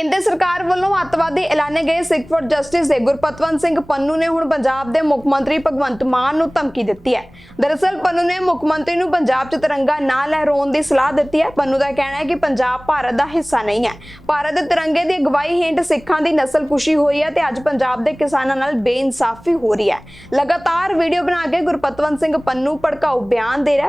in ਕੇਂਦਰ ਸਰਕਾਰ ਵੱਲੋਂ ਅੱਤਵਾਦੀ ਐਲਾਨੇ ਗਏ ਸਿੱਖ ਫॉर ਜਸਟਿਸ ਦੇ ਗੁਰਪਤਵੰਤ ਸਿੰਘ ਪੰਨੂ ਨੇ ਹੁਣ ਪੰਜਾਬ ਦੇ ਮੁੱਖ ਮੰਤਰੀ ਭਗਵੰਤ ਮਾਨ ਨੂੰ ਧਮਕੀ ਦਿੱਤੀ ਹੈ। ਦਰਅਸਲ, ਪੰਨੂ ਨੇ ਮੁੱਖ ਮੰਤਰੀ ਨੂੰ ਪੰਜਾਬ 'ਚ ਤਿਰੰਗਾ ਨਾ ਲਹਿਰਾਉਣ ਦੀ ਸਲਾਹ ਦਿੱਤੀ ਹੈ। ਪੰਨੂ ਦਾ ਕਹਿਣਾ ਹੈ ਕਿ ਪੰਜਾਬ ਭਾਰਤ ਦਾ ਹਿੱਸਾ ਨਹੀਂ ਹੈ। ਭਾਰਤ ਦੇ ਤਿਰੰਗੇ ਦੀ ਅਗਵਾਈ ਹੇਠ ਸਿੱਖਾਂ ਦੀ ਨਸਲਕੁਸ਼ੀ ਹੋਈ ਹੈ ਤੇ ਅੱਜ ਪੰਜਾਬ ਦੇ ਕਿਸਾਨਾਂ ਨਾਲ ਬੇਇਨਸਾਫੀ ਹੋ ਰਹੀ ਹੈ। ਲਗਾਤਾਰ ਵੀਡੀਓ ਬਣਾ ਕੇ ਗੁਰਪਤਵੰਤ ਸਿੰਘ ਪੰਨੂ ਭੜਕਾਊ ਬਿਆਨ ਦੇ ਰਿਹਾ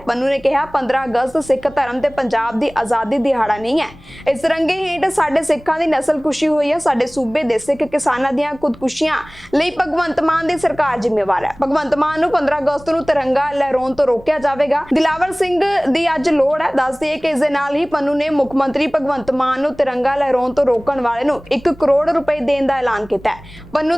ਪੰਨੂ ਨੇ ਕਿਹਾ 15 ਅਗਸਤ ਸਿੱਖ ਧਰਮ ਤੇ ਪੰਜਾਬ ਦੀ ਆਜ਼ਾਦੀ ਦਿਹਾੜਾ ਨਹੀਂ ਹੈ। ਇਸ ਤਿਰੰਗੇ ਹੇਠ ਸਾਡੇ ਸਿੱਖਾਂ ਦੀ ਨਸਲ ਨਸਲਕੁਸ਼ੀ ਹੋਈ ਹੈ ਸਾਡੇ ਸੂਬੇ ਦੇ ਸਿੱਖ ਕਿਸਾਨਾਂ ਦੀਆਂ ਖੁਦਕੁਸ਼ੀਆਂ ਲਈ ਭਗਵੰਤ ਮਾਨ ਦੀ ਸਰਕਾਰ ਜ਼ਿੰਮੇਵਾਰ ਹੈ। ਭਗਵੰਤ ਮਾਨ ਨੂੰ 15 ਅਗਸਤ ਨੂੰ ਤਿਰੰਗਾ ਲਹਿਰਾਉਣ ਤੋਂ ਰੋਕਿਆ ਜਾਵੇਗਾ। ਦਿਲਾਵਰ ਸਿੰਘ ਦੀ ਅੱਜ ਲੋੜ ਹੈ। ਦੱਸਦੀ ਹੈ ਕਿ ਇਸ ਦੇ ਨਾਲ ਹੀ ਪੰਨੂ ਨੇ ਮੁੱਖ ਮੰਤਰੀ ਭਗਵੰਤ ਮਾਨ ਨੂੰ ਤਿਰੰਗਾ ਲਹਿਰਾਉਣ ਤੋਂ ਰੋਕਣ ਵਾਲੇ ਨੂੰ 1 ਕਰੋੜ ਰੁਪਏ ਦੇਣ ਦਾ ਐਲਾਨ ਕੀਤਾ ਹੈ। ਪੰਨੂ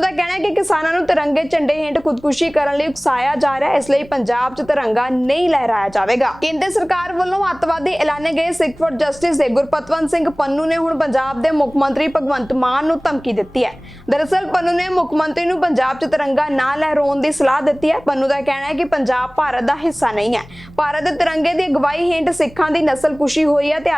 ਦਾ ਕਹਿਣਾ ਹੈ ਕਿ ਕਿਸਾਨਾਂ ਨੂੰ ਤਿਰੰਗੇ ਝੰਡੇ ਹੇਠ ਖੁਦਕੁਸ਼ੀ ਕਰਨ ਲਈ ਉਕਸਾਇਆ ਜਾ ਰਿਹਾ ਹੈ। ਇਸ ਲਈ ਪੰਜਾਬ 'ਚ ਤਿਰੰਗਾ ਨਹੀਂ ਲਹਿਰਾਇਆ ਜਾਵੇਗਾ। ਕੇਂਦਰ ਸਰਕਾਰ ਵੱਲੋਂ ਅੱਤਵਾਦੀ ਐਲਾਨੇ ਗਏ ਸਿੱਖ ਫੋਰ ਜਸਟਿਸ ਦੇ ਗੁਰਪਤਵੰਤ ਸਿੰਘ ਪੰਨੂ ਨੇ ਹੁਣ ਪੰਜਾਬ ਦੇ ਮੁੱਖ ਮੰਤਰੀ ਭਗਵੰਤ ਮਾਨ ਨੂੰ ਧਮਕੀ ਦਿੱਤੀ ਹੈ। ਦਰਅਸਲ ਪੰਨੂ ਨੇ ਮੁੱਖ ਮੰਤਰੀ ਨੂੰ ਪੰਜਾਬ 'ਚ ਤਿਰੰਗਾ ਨਾ ਲਹਿਰਾਉਣ ਦੀ ਸਲਾਹ ਦਿੱਤੀ ਹੈ। ਪੰਨੂ ਦਾ ਕਹਿਣਾ ਹੈ ਕਿ ਪੰਜਾਬ ਭਾਰਤ ਦਾ ਹਿੱਸਾ ਨਹੀਂ ਹੈ। ਭਾਰਤ ਦੇ ਤਿਰੰਗੇ ਦੀ ਅਗਵਾਈ ਹੇਠ ਸਿੱਖਾਂ ਦੀ ਨਸਲਕੁਸ਼ੀ ਹੋਈ ਹੈ ਤੇ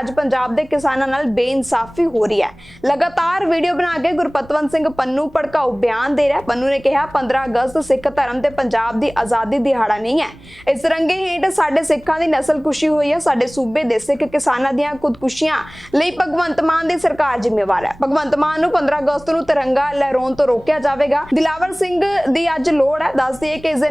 ਅੱਜ ਪੰਜਾਬ ਦੇ ਕਿਸਾਨਾਂ ਨਾਲ ਬੇਇਨਸਾਫੀ ਹੋ ਰਹੀ ਹੈ। ਲਗਾਤਾਰ ਵੀਡੀਓ ਬਣਾ ਕੇ ਗੁਰਪਤਵੰਤ ਸਿੰਘ ਪੰਨੂ ਭੜਕਾਊ ਬਿਆਨ ਦੇ ਰਿਹਾ ਪੰਨੂ ਨੇ ਕਿਹਾ 15 ਅਗਸਤ ਸਿੱਖ ਧਰਮ ਤੇ ਪੰਜਾਬ ਦੀ ਆਜ਼ਾਦੀ ਦਿਹਾੜਾ ਨਹੀਂ ਹੈ। ਇਸ ਤਿਰੰਗੇ ਹੇਠ ਸਾਡੇ ਸਿੱਖਾਂ ਦੀ ਨਸਲਕੁਸ਼ੀ ਹੋਈ ਹੈ। ਸਾਡੇ ਸੂਬੇ ਦੇ ਸਿੱਖ ਕਿਸਾਨਾਂ ਦੀਆਂ ਖੁਦਕੁਸ਼ੀਆਂ ਲਈ ਭਗਵੰਤ ਮਾਨ ਦੀ ਸਰਕਾਰ ਜ਼ਿੰਮੇਵਾਰ ਹੈ। ਭਗਵੰਤ ਮਾਨ ਨੂੰ 15 ਅਗਸਤ ਨੂੰ ਤਿਰੰਗਾ ਲਹਿਰਾਉਣ ਤੋਂ ਰੋਕਿਆ ਜਾਵੇਗਾ। ਦਿਲਾਵਰ ਸਿੰਘ ਦੀ ਅੱਜ ਲੋੜ ਹੈ। ਦੱਸਦੀ ਹੈ ਕਿ ਇਸ ਦੇ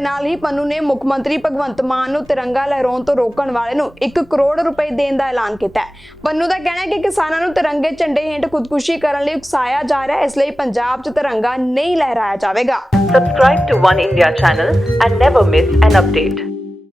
ਨਾਲ ਹੀ ਪੰਨੂ ਨੇ ਮੁੱਖ ਮੰਤਰੀ ਭਗਵੰਤ ਮਾਨ ਨੂੰ ਤਿਰੰਗਾ ਲਹਿਰਾਉਣ ਤੋਂ ਰੋਕਣ ਵਾਲੇ ਨੂੰ 1 ਕਰੋੜ ਰੁਪਏ ਦੇਣ ਦਾ ਐਲਾਨ ਕੀਤਾ ਹੈ। ਪੰਨੂ ਦਾ ਕਹਿਣਾ ਹੈ ਕਿ ਕਿਸਾਨਾਂ ਨੂੰ ਤਿਰੰਗੇ ਝੰਡੇ ਹੇਠ ਖੁਦਕੁਸ਼ੀ ਕਰਨ ਲਈ ਉਕਸਾਇਆ ਜਾ ਰਿਹਾ ਹੈ। ਇਸ ਲਈ ਪੰਜਾਬ 'ਚ ਤਿਰੰਗਾ ਨਹੀਂ ਲਹਿਰਾਇਆ ਜਾਵੇਗਾ। Subscribe to One India channel and never miss an update.